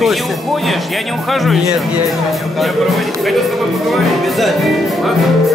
не уходишь? Я не ухожу Нет, еще. я не Я ухожу. проводить. Хотел с тобой поговорить. Обязательно. А?